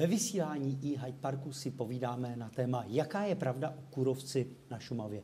Ve vysílání i Hyde Parku si povídáme na téma, jaká je pravda o kůrovci na Šumavě.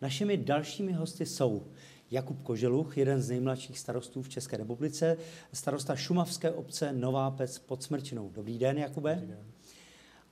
Našimi dalšími hosty jsou Jakub Koželuch, jeden z nejmladších starostů v České republice, starosta šumavské obce Nová Pec pod Smrčinou. Dobrý den, Jakube. Dobrý den.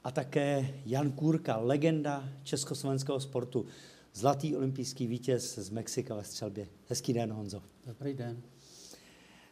A také Jan Kůrka, legenda československého sportu, zlatý olympijský vítěz z Mexika ve střelbě. Hezký den, Honzo. Dobrý den.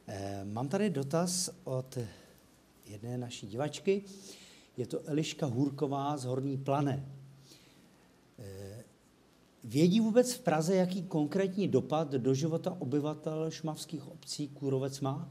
Eh, mám tady dotaz od jedné naší divačky. Je to Eliška Hůrková z Horní Plané. Eh, vědí vůbec v Praze, jaký konkrétní dopad do života obyvatel šmavských obcí Kůrovec má?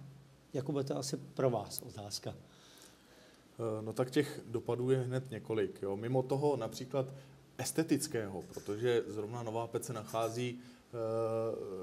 Jakube, to asi pro vás otázka. Eh, no tak těch dopadů je hned několik. Jo. Mimo toho například estetického, protože zrovna Nová Pec se nachází eh,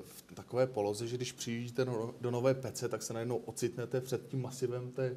v takové poloze, že když přijíždíte do Nové Pece, tak se najednou ocitnete před tím masivem té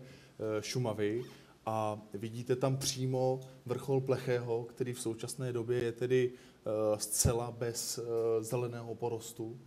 Šumavy a vidíte tam přímo vrchol Plechého, který v současné době je tedy eh, zcela bez eh, zeleného porostu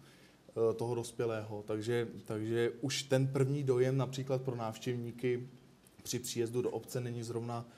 toho dospělého. Takže, takže už ten první dojem například pro návštěvníky při příjezdu do obce není zrovna,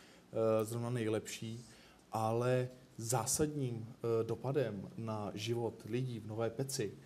zrovna nejlepší, ale zásadním dopadem na život lidí v Nové Peci Eh,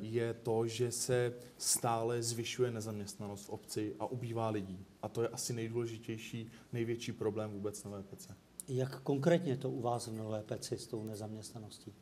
je to, že se stále zvyšuje nezaměstnanost v obci a ubývá lidí. A to je asi nejdůležitější, největší problém vůbec Nové Pece. Jak konkrétně to u vás v Nové Peci s tou nezaměstnaností?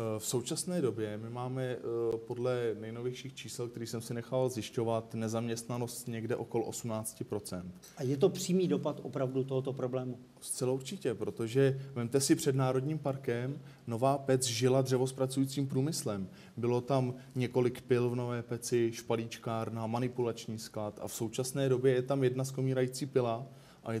Eh, v současné době my máme eh, podle nejnovějších čísel, který jsem si nechal zjišťovat, nezaměstnanost někde okolo 18% A je to přímý dopad opravdu tohoto problému? Zcela určitě, protože vemte si před Národním parkem, Nová Pec žila dřevospracujícím průmyslem. Bylo tam několik pil v Nové Peci, špalíčkárna, manipulační sklad a v současné době je tam jedna skomírající pila a je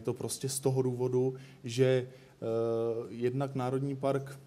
to prostě z toho důvodu, že uh, jednak Národní park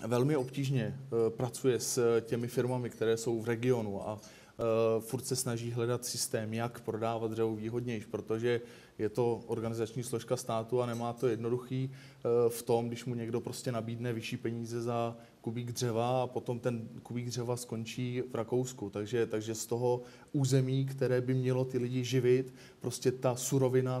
velmi obtížně eh, pracuje s těmi firmami, které jsou v regionu a eh, furt se snaží hledat systém, jak prodávat dřevo výhodnější, protože je to organizační složka státu a nemá to jednoduchý eh, v tom, když mu někdo prostě nabídne vyšší peníze za kubík dřeva a potom ten kubík dřeva skončí v Rakousku. Takže, takže z toho území, které by mělo ty lidi živit, prostě ta surovina,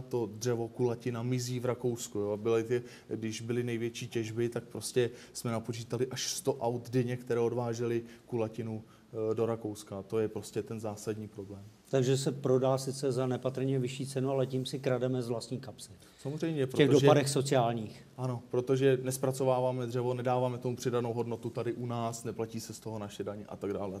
to dřevo, kulatina mizí v Rakousku. Jo. Byly ty, když byly největší těžby, tak prostě jsme napočítali až 100 aut denně, které odvážely kulatinu eh, do Rakouska. To je prostě ten zásadní problém takže se prodá sice za nepatrně vyšší cenu, ale tím si krademe z vlastní kapsy. Samozřejmě, protože, v těch dopadech sociálních. Ano, protože nespracováváme dřevo, nedáváme tomu přidanou hodnotu tady u nás, neplatí se z toho naše daně a tak dále, a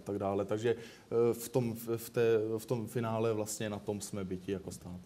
tak dále. Takže eh, v tom, v, té, v tom finále vlastně na tom jsme byti jako stát.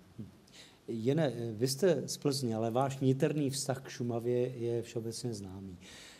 Jene, vy jste z Plzně, ale váš niterný vztah k Šumavě je všeobecně známý.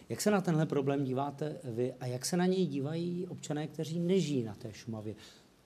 Jak se na tenhle problém díváte vy a jak se na něj dívají občané, kteří nežijí na té Šumavě?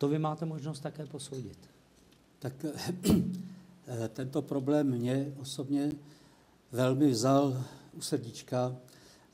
To vy máte možnost také posoudit. Tak eh, tento problém mě osobně velmi vzal u srdíčka,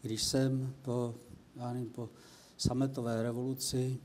když jsem po, já nevím, po sametové revoluci,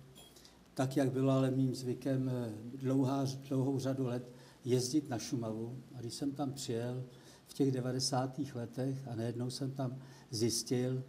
tak jak bylo ale mým zvykem eh, dlouhá, dlouhou řadu let jezdit na Šumavu. A když jsem tam přijel v těch 90. letech a najednou jsem tam zjistil,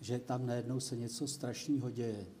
že tam najednou se něco strašného děje.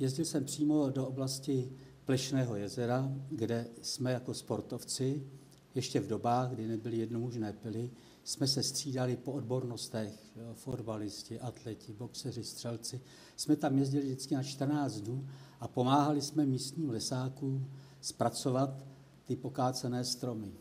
Jezdil jsem přímo do oblasti Plešného jezera, kde jsme jako sportovci, ještě v dobách, kdy nebyly jednomužné pily, jsme se střídali po odbornostech, fotbalisti, atleti, boxeři, střelci. Jsme tam jezdili vždycky na 14 dnů a pomáhali jsme místním lesákům zpracovat ty pokácené stromy.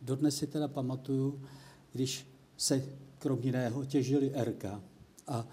Dodnes si teda pamatuju, když se krom jiného těžili erka a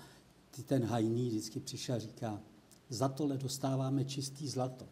ten hajný vždycky přišel a říká, za tohle dostáváme čistý zlato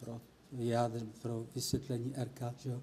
pro, jádr, pro vysvětlení RK. Že jo?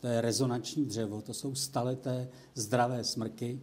To je rezonanční dřevo, to jsou staleté zdravé smrky,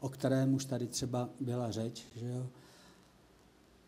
o kterém už tady třeba byla řeč. Že jo?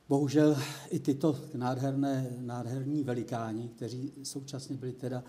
Bohužel i tyto nádherné, nádherní velikáni, kteří současně byli teda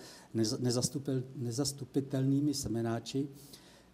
nezastupitelnými semenáči,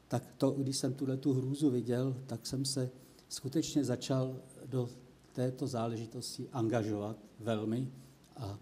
tak to, když jsem tuhle tu hrůzu viděl, tak jsem se skutečně začal do této záležitosti angažovat velmi a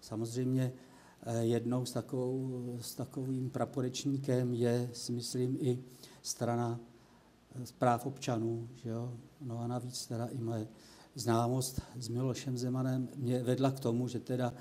samozřejmě eh, jednou s, takovou, s takovým praporečníkem je, si myslím, i strana eh, práv občanů. Že jo? No a navíc teda i moje známost s Milošem Zemanem mě vedla k tomu, že teda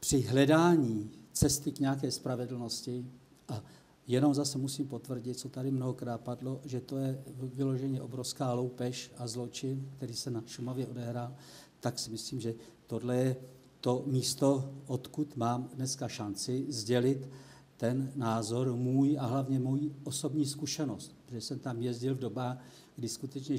při hledání cesty k nějaké spravedlnosti A jenom zase musím potvrdit, co tady mnohokrát padlo, že to je vyloženě obrovská loupež a zločin, který se na Šumavě odehrál, tak si myslím, že tohle je to místo, odkud mám dneska šanci sdělit ten názor můj a hlavně můj osobní zkušenost, protože jsem tam jezdil v dobách, kdy skutečně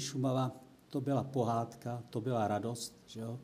Šumava to byla pohádka, to byla radost. Že jo?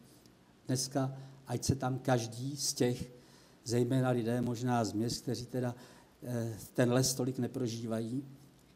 Dneska, ať se tam každý z těch, zejména lidé možná z měst, kteří teda ten les tolik neprožívají,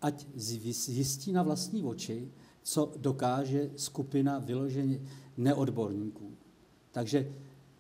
ať zjistí na vlastní oči, co dokáže skupina vyloženě neodborníků. Takže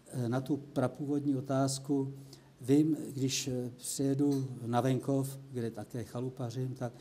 eh, na tu prapůvodní otázku vím, když eh, přijedu na venkov, kde také chalupařím, tak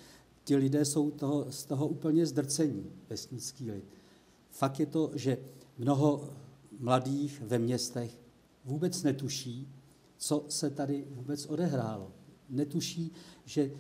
ti lidé jsou toho, z toho úplně zdrcení, vesnický lid. Fakt je to, že mnoho mladých ve městech vůbec netuší, co se tady vůbec odehrálo. Netuší, že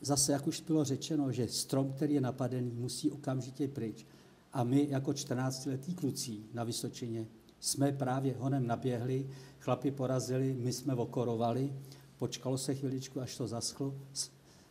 zase, jak už bylo řečeno, že strom, který je napadený, musí okamžitě pryč. A my jako 14-letí kluci na Vysočině jsme právě honem naběhli, chlapi porazili, my jsme okorovali, počkalo se chviličku, až to zaschlo,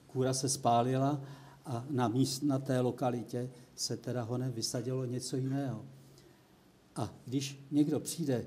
kůra se spálila a na, míst, na té lokalitě se teda honem vysadilo něco jiného. A když někdo přijde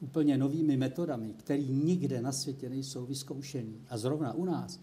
úplně novými metodami, které nikde na světě nejsou vyzkoušený, a zrovna u nás,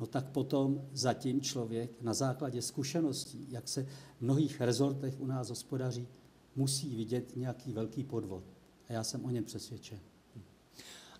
no tak potom zatím člověk na základě zkušeností, jak se v mnohých rezortech u nás hospodaří, musí vidět nějaký velký podvod. A já jsem o něm přesvědčen.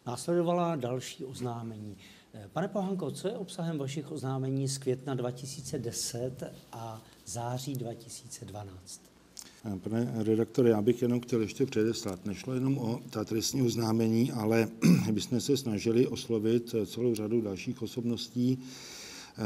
Následovala další oznámení. Pane Pohanko, co je obsahem vašich oznámení z května 2010 a září 2012? Pane redaktore, já bych jenom chtěl ještě předeslat. Nešlo jenom o ta trestní oznámení, ale my jsme se snažili oslovit celou řadu dalších osobností eh,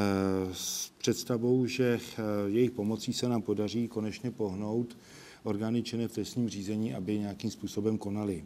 s představou, že eh, jejich pomocí se nám podaří konečně pohnout orgány činné v trestním řízení, aby nějakým způsobem konali.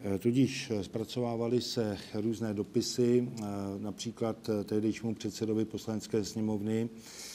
Eh, tudíž zpracovávaly se různé dopisy, například tehdejšímu předsedovi poslanecké sněmovny, Eh,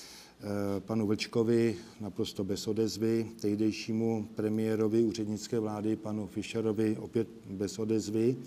panu Vlčkovi naprosto bez odezvy, tehdejšímu premiérovi úřednické vlády, panu Fischerovi opět bez odezvy.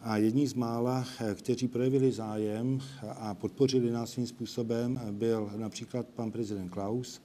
A jední z mála, eh, kteří projevili zájem a podpořili nás svým způsobem, byl například pan prezident Klaus,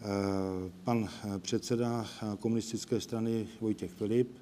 eh, pan předseda komunistické strany Vojtěch Filip,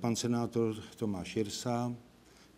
pan senátor Tomáš Jirsa,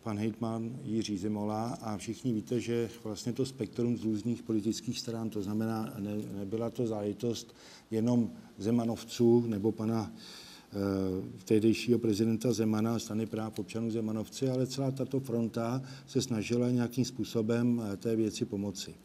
pan hejtman Jiří Zimola a všichni víte, že vlastně to spektrum z různých politických stran, to znamená, ne, nebyla to záležitost jenom Zemanovců nebo pana e, tehdejšího prezidenta Zemana, strany práv občanů Zemanovci, ale celá tato fronta se snažila nějakým způsobem eh, té věci pomoci.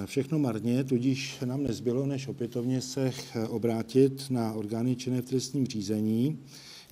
Eh, všechno marně, tudíž nám nezbylo, než opětovně se obrátit na orgány činné v trestním řízení,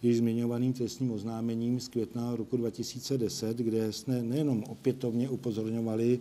již zmiňovaným trestním oznámením z května roku 2010, kde jsme nejenom opětovně upozorňovali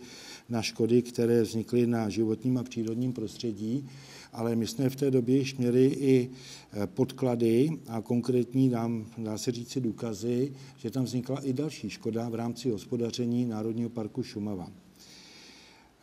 na škody, které vznikly na životním a přírodním prostředí, ale my jsme v té době již měli i eh, podklady a konkrétní, dám, dá se říci, důkazy, že tam vznikla i další škoda v rámci hospodaření Národního parku Šumava.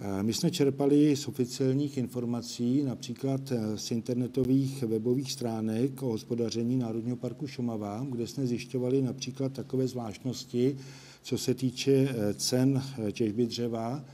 Eh, my jsme čerpali z oficiálních informací, například eh, z internetových webových stránek o hospodaření Národního parku Šumava, kde jsme zjišťovali například takové zvláštnosti, co se týče eh, cen těžby dřeva,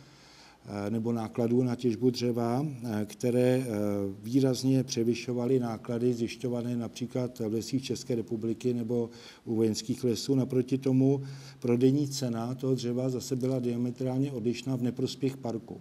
nebo nákladů na těžbu dřeva, eh, které eh, výrazně převyšovaly náklady zjišťované například v lesích České republiky nebo u vojenských lesů. Naproti tomu prodejní cena toho dřeva zase byla diametrálně odlišná v neprospěch parku.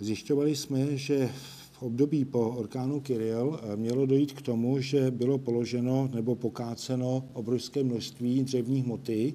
Zjišťovali jsme, že v období po orkánu Kyriel mělo dojít k tomu, že bylo položeno nebo pokáceno obrovské množství dřevních hmoty,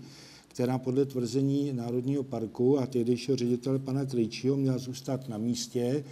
která podle tvrzení Národního parku a tehdejšího ředitele pana Krejčího měla zůstat na místě,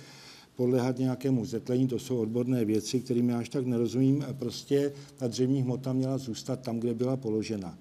podléhat nějakému zetlení, to jsou odborné věci, kterým já až tak nerozumím, prostě ta dřevní hmota měla zůstat tam, kde byla položena.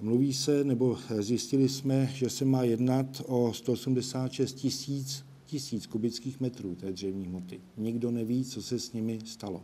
Mluví se, nebo zjistili jsme, že se má jednat o 186 tisíc, tisíc kubických metrů té dřevní hmoty. Nikdo neví, co se s nimi stalo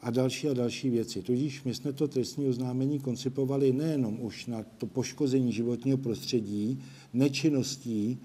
a další a další věci. Tudíž my jsme to trestní oznámení koncipovali nejenom už na to poškození životního prostředí, nečinností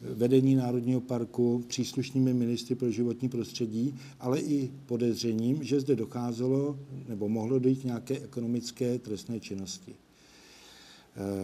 vedení Národního parku příslušnými ministry pro životní prostředí, ale i podezřením, že zde docházelo nebo mohlo dojít nějaké ekonomické trestné činnosti.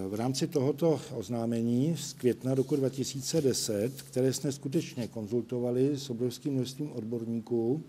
V rámci tohoto oznámení z května roku 2010, které jsme skutečně konzultovali s obrovským množstvím odborníků,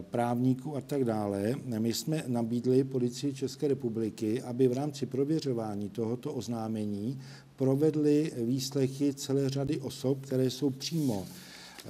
právníků a tak dále, my jsme nabídli policii České republiky, aby v rámci prověřování tohoto oznámení provedli výslechy celé řady osob, které jsou přímo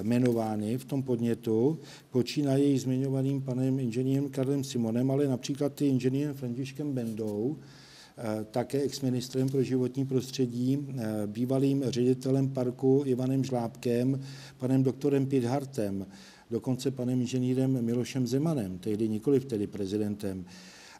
jmenovány v tom podnětu, počínaje zmiňovaným panem inženýrem Karlem Simonem, ale například i inženýrem Františkem Bendou, eh, také exministrem pro životní prostředí, eh, bývalým ředitelem parku Ivanem Žlábkem, panem doktorem Pidhartem, dokonce panem inženýrem Milošem Zemanem, tehdy nikoli tedy prezidentem,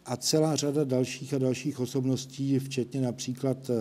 a celá řada dalších a dalších osobností, včetně například eh,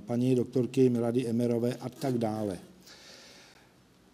paní doktorky Milady Emerové a tak dále.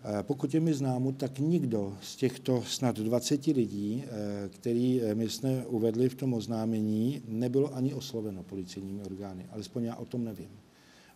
Eh, pokud je mi známo, tak nikdo z těchto snad 20 lidí, eh, který my jsme uvedli v tom oznámení, nebylo ani osloveno policijními orgány. Alespoň já o tom nevím.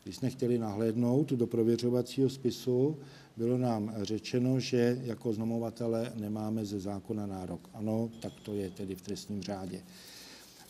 Když jsme chtěli nahlédnout do prověřovacího spisu, bylo nám řečeno, že jako oznamovatele nemáme ze zákona nárok. Ano, tak to je tedy v trestním řádě.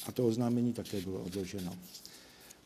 A to oznámení také bylo odloženo.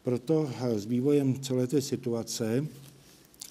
Proto s vývojem celé té situace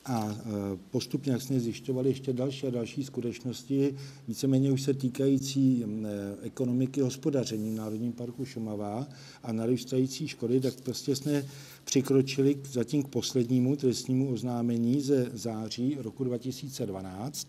a e, postupně, jsme zjišťovali ještě další a další skutečnosti, víceméně už se týkající e, ekonomiky hospodaření v Národním parku Šumava a narůstající škody, tak prostě jsme přikročili zatím k poslednímu trestnímu oznámení ze září roku 2012,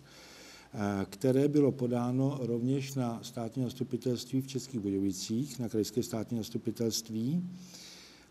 e, které bylo podáno rovněž na státní zastupitelství v Českých Budovicích, na krajské státní zastupitelství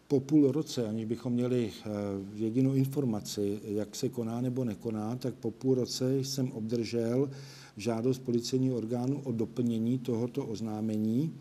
po půl roce, aniž bychom měli eh, jedinou informaci, jak se koná nebo nekoná, tak po půl roce jsem obdržel žádost policejního orgánu o doplnění tohoto oznámení,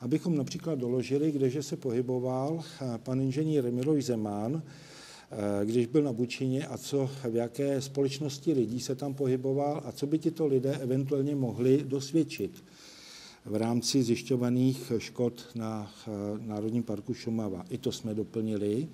abychom například doložili, kdeže se pohyboval eh, pan inženýr Miloš Zeman, eh, když byl na Bučině a co, v jaké společnosti lidí se tam pohyboval a co by tito lidé eventuálně mohli dosvědčit v rámci zjišťovaných škod na eh, Národním parku Šumava. I to jsme doplnili.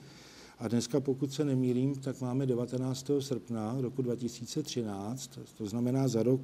A dneska, pokud se nemýlím, tak máme 19. srpna roku 2013, to znamená za rok,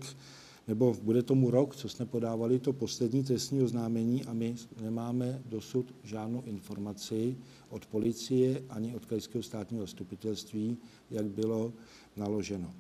nebo bude tomu rok, co jsme podávali to poslední trestní oznámení a my nemáme dosud žádnou informaci od policie ani od krajského státního zastupitelství, jak bylo naloženo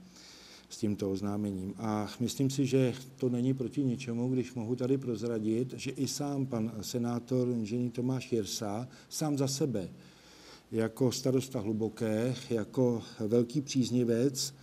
s tímto oznámením. A myslím si, že to není proti ničemu, když mohu tady prozradit, že i sám pan senátor inženýr Tomáš Jirsa, sám za sebe, jako starosta Hluboké, jako velký příznivec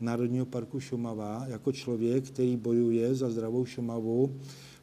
Národního parku Šumava, jako člověk, který bojuje za zdravou Šumavu,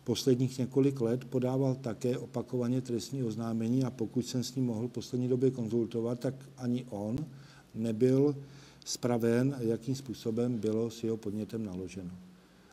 posledních několik let podával také opakovaně trestní oznámení a pokud jsem s ním mohl v poslední době konzultovat, tak ani on nebyl spraven, jakým způsobem bylo s jeho podnětem naloženo.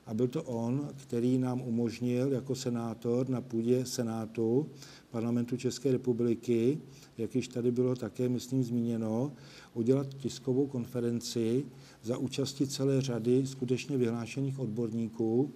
A byl to on, který nám umožnil jako senátor na půdě Senátu parlamentu České republiky, jak již tady bylo také, myslím, zmíněno, udělat tiskovou konferenci za účasti celé řady skutečně vyhlášených odborníků,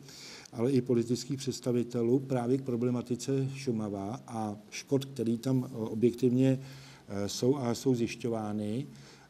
ale i politických představitelů právě k problematice Šumava a škod, který tam objektivně eh, jsou a jsou zjišťovány.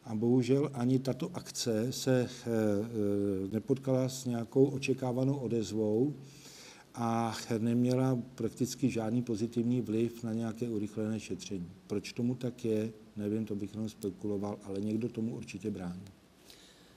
A bohužel ani tato akce se eh, eh, nepotkala s nějakou očekávanou odezvou a neměla prakticky žádný pozitivní vliv na nějaké urychlené šetření. Proč tomu tak je, nevím, to bych jenom spekuloval, ale někdo tomu určitě brání.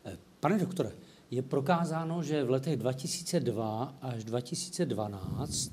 Eh, pane doktore, je prokázáno, že v letech 2002 až 2012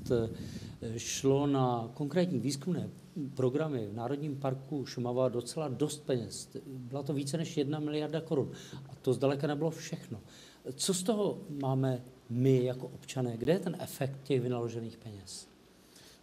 šlo na konkrétní výzkumné programy v Národním parku Šumava docela dost peněz. Byla to více než jedna miliarda korun. A to zdaleka nebylo všechno. Co z toho máme my jako občané? Kde je ten efekt těch vynaložených peněz?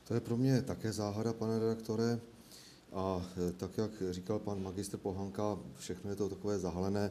To je pro mě také záhada, pane redaktore. A e, tak, jak říkal pan magistr Pohanka, všechno je to takové zahalené e,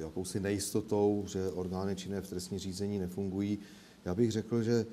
jakousi nejistotou, že orgány činné v trestní řízení nefungují. Já bych řekl, že e,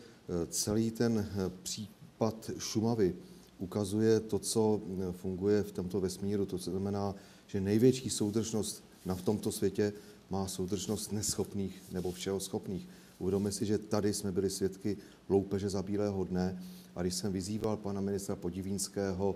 celý ten případ Šumavy ukazuje to, co eh, funguje v tomto vesmíru. To znamená, že největší soudržnost na v tomto světě má soudržnost neschopných nebo všeho schopných. Uvědomme si, že tady jsme byli svědky loupeže za bílého dne a když jsem vyzýval pana ministra Podivínského,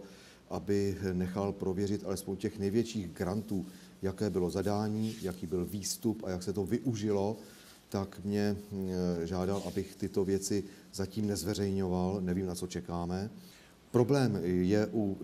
aby nechal prověřit alespoň těch největších grantů, jaké bylo zadání, jaký byl výstup a jak se to využilo, tak mě eh, žádal, abych tyto věci zatím nezveřejňoval, nevím, na co čekáme Problém je u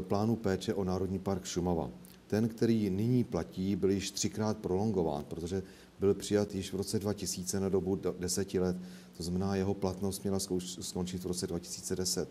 plánu péče o Národní park Šumava. Ten, který nyní platí, byl již třikrát prolongován, protože byl přijat již v roce 2000 na dobu deseti let. To znamená, jeho platnost měla skončit v roce 2010.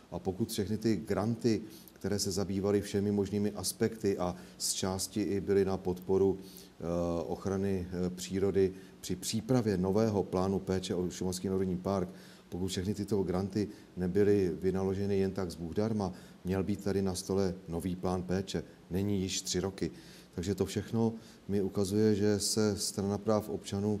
A pokud všechny ty granty, které se zabývaly všemi možnými aspekty a z části i byly na podporu eh, ochrany eh, přírody při přípravě nového plánu péče o Šumavský národní park, pokud všechny tyto granty nebyly vynaloženy jen tak z Bůh darma, měl být tady na stole nový plán péče. Není již tři roky. Takže to všechno mi ukazuje, že se strana práv občanů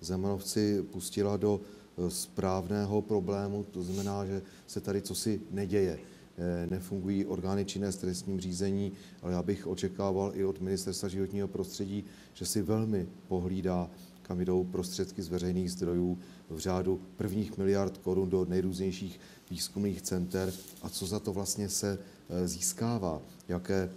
Zemanovci pustila do eh, správného problému, to znamená, že se tady cosi neděje. Eh, nefungují orgány činné s trestním řízení, ale já bych očekával i od Ministerstva životního prostředí, že si velmi pohlídá, kam jdou prostředky z veřejných zdrojů v řádu prvních miliard korun do nejrůznějších výzkumných center a co za to vlastně se eh, získává, jaké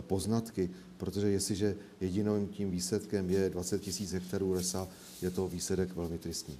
poznatky, protože jestliže jediným tím výsledkem je 20 000 hektarů lesa, je to výsledek velmi tristní.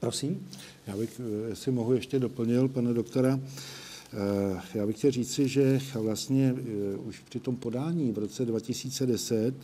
Prosím. Já bych, eh, jestli mohu ještě doplnil, pane doktora, eh, já bych chtěl říci, že vlastně eh, už při tom podání v roce 2010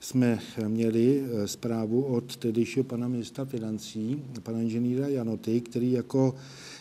jsme měli zprávu od tehdejšího pana ministra financí, pana inženýra Janoty, který jako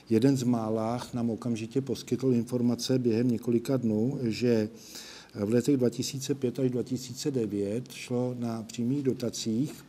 jeden z málách nám okamžitě poskytl informace během několika dnů, že v letech 2005 až 2009 šlo na přímých dotacích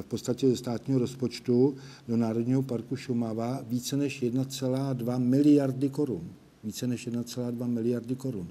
v podstatě ze státního rozpočtu do Národního parku Šumava více než 1,2 miliardy korun. Více než 1,2 miliardy korun.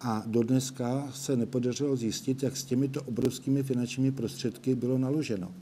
A dodneska se nepodařilo zjistit, jak s těmito obrovskými finančními prostředky bylo naloženo.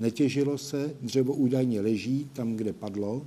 Netěžilo se, dřevo údajně leží tam, kde padlo,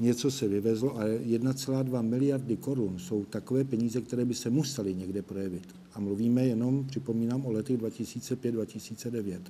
něco se vyvezlo a 1,2 miliardy korun jsou takové peníze, které by se musely někde projevit. A mluvíme jenom, připomínám, o letech 2005-2009.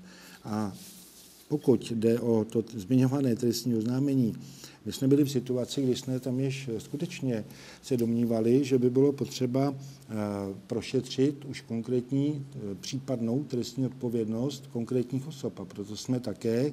A pokud jde o to zmiňované trestní oznámení, my jsme byli v situaci, kdy jsme tam již skutečně se domnívali, že by bylo potřeba eh, prošetřit už konkrétní eh, případnou trestní odpovědnost konkrétních osob. A proto jsme také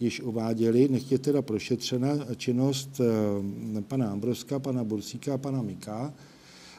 již uváděli, nech je teda prošetřena činnost eh, pana Ambroska, pana Bursíka a pana Mika,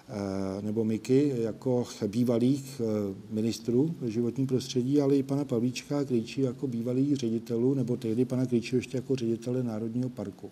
eh, nebo Miky jako bývalých eh, ministrů životní prostředí, ale i pana Pavlíčka a jako bývalých ředitelů, nebo tehdy pana Krejčí ještě jako ředitele Národního parku.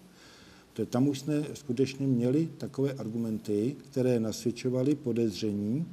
To tam už jsme skutečně měli takové argumenty, které nasvědčovaly podezření,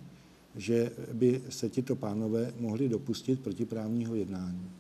že by se tito pánové mohli dopustit protiprávního jednání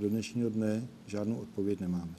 do dnešního dne žádnou odpověď nemáme.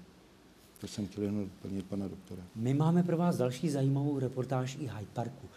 To jsem chtěl jen doplnit pana doktora. My máme pro vás další zajímavou reportáž i Hyde Parku.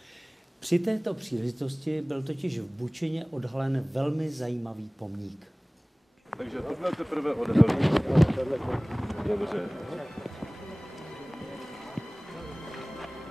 Při této příležitosti byl totiž v Bučině odhalen velmi zajímavý pomník. Takže tohle teprve odhalí. Dobře.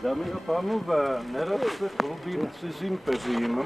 Dámy a pánové, nerad se chlubím cizím peřím,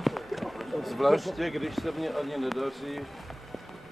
zvláště když se mě ani nedaří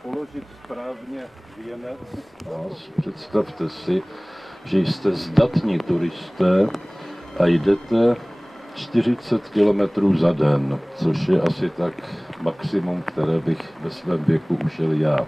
položit správně věnec. Představte si, že jste zdatní turisté a jdete 40 kilometrů za den, což je asi tak maximum, které bych ve svém věku ušel já.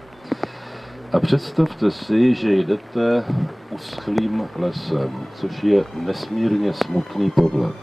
A představte si, že jdete uschlým lesem, což je nesmírně smutný pohled.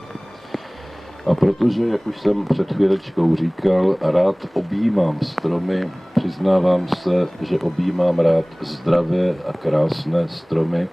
A protože, jak už jsem před chvílečkou říkal, rád objímám stromy, přiznávám se, že objímám rád zdravé a krásné stromy,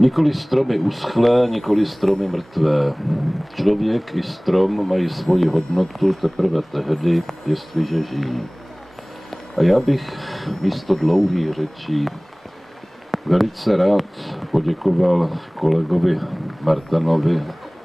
Nikoli stromy uschlé, nikoli stromy mrtvé. Člověk i strom mají svoji hodnotu teprve tehdy, jestliže žijí. A já bych místo dlouhých řečí velice rád poděkoval kolegovi Martanovi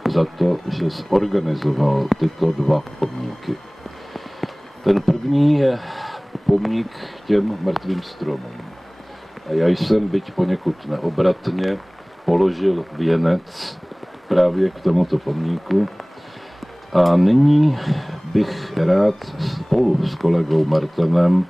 za to, že zorganizoval tyto dva pomníky. Ten první je pomník těm mrtvým stromům. A já jsem, byť poněkud neobratně, položil věnec právě k tomuto pomníku. A nyní bych rád spolu s kolegou Martanem,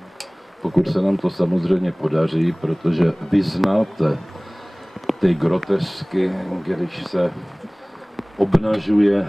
pokud se nám to samozřejmě podaří, protože vy znáte ty grotesky, když se obnažuje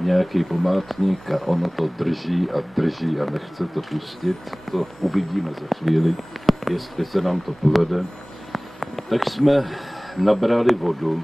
nějaký památník a ono to drží a drží a nechce to pustit, to uvidíme za chvíli, jestli se nám to povede, tak jsme nabrali vodu.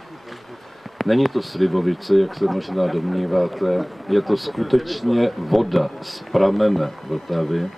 Není to slivovice, jak se možná domníváte, je to skutečně voda z pramene Vltavy.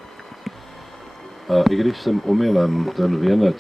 A i když jsem omylem ten věnec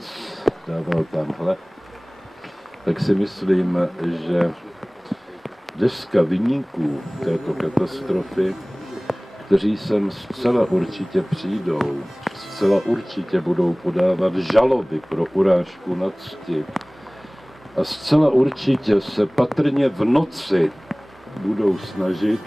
dával tamhle, tak si myslím, že deska vyníků této katastrofy, kteří sem zcela určitě přijdou, zcela určitě budou podávat žaloby pro urážku na cti a zcela určitě se patrně v noci budou snažit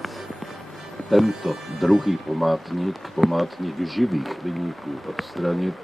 tento druhý památník, památník živých vyníků odstranit,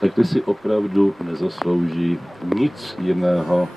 tak ty si opravdu nezaslouží nic jiného,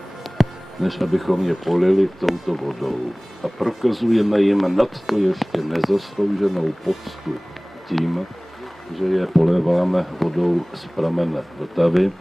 než abychom je polili touto vodou. A prokazujeme jim nad to ještě nezaslouženou poctu tím, že je poléváme vodou z pramene Vltavy,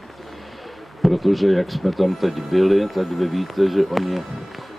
protože jak jsme tam teď byli, tak vy víte, že oni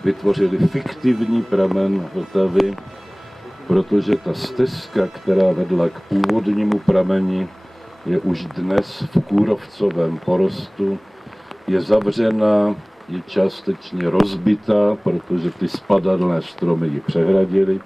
vytvořili fiktivní pramen Vltavy, protože ta stezka, která vedla k původnímu prameni, je už dnes v kůrovcovém porostu, je zavřená, je částečně rozbitá, protože ty spadadlné stromy ji přehradily.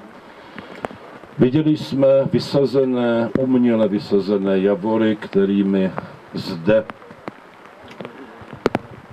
Viděli jsme vysazené, uměle vysazené javory, kterými zde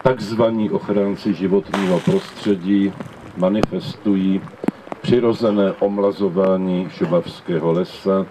takzvaní ochránci životního prostředí manifestují přirozené omlazování šumavského lesa.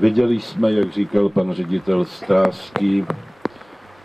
Viděli jsme, jak říkal pan ředitel Stráský,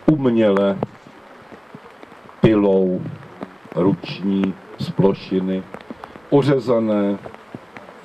uměle pilou ruční z plošiny, ořezané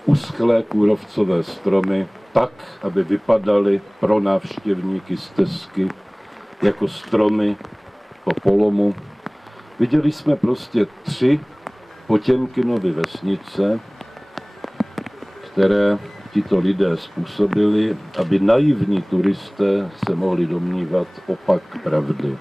uschlé kůrovcové stromy tak, aby vypadaly pro návštěvníky stezky jako stromy po polomu. Viděli jsme prostě tři Potěmkinovy vesnice, které tito lidé způsobili, aby naivní turisté se mohli domnívat opak pravdy.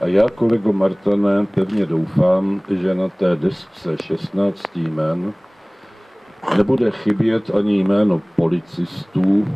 A já, kolego Martané, pevně doufám, že na té desce 16 jmen nebude chybět ani jméno policistů,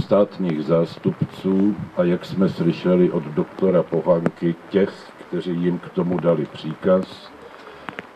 státních zástupců a jak jsme slyšeli od doktora Pohanky, těch, kteří jim k tomu dali příkaz,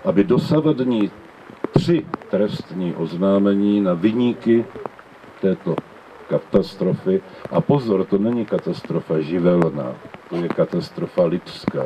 aby dosavadní tři trestní oznámení na vyníky této katastrofy, a pozor, to není katastrofa živelná, to je katastrofa lidská,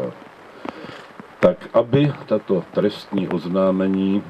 tak aby tato trestní oznámení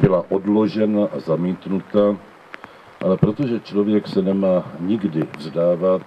byla odložena a zamítnuta, ale protože člověk se nemá nikdy vzdávat,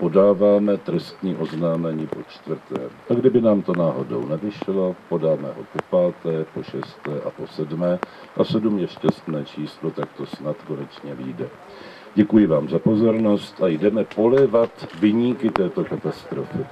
podáváme trestní oznámení po čtvrté. A kdyby nám to náhodou nevyšlo, podáme ho po páté, po šesté a po sedmé. A sedm je šťastné číslo, tak to snad konečně vyjde. Děkuji vám za pozornost a jdeme polévat vyníky této katastrofy.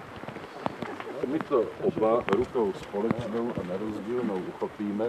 My to oba rukou společnou a nerozdílnou uchopíme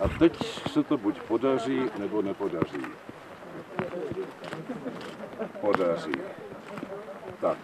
a teď se to buď podaří, nebo nepodaří. Podaří. Tak.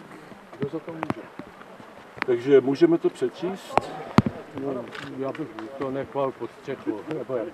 Kdo za to může? Takže můžeme to přečíst? No, já bych to nechval pod střechu, nebo jak?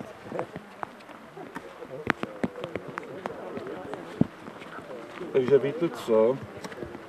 Takže víte co?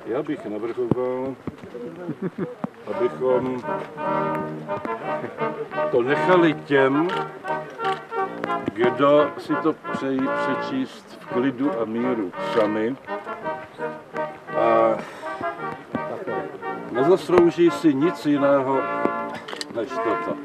Já bych navrhoval, abychom to nechali těm, kdo si to přejí přečíst v klidu a míru sami. Nezaslouží si nic jiného než toto.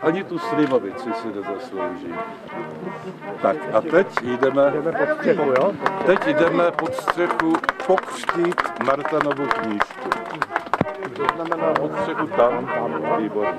Ani tu slivovici si nezaslouží. Tak a teď jdeme, Jdeme pod střechu, jo? teď jdeme pod střechu pokřtít Martanovu knížku. To znamená pod střechu tam, výborně.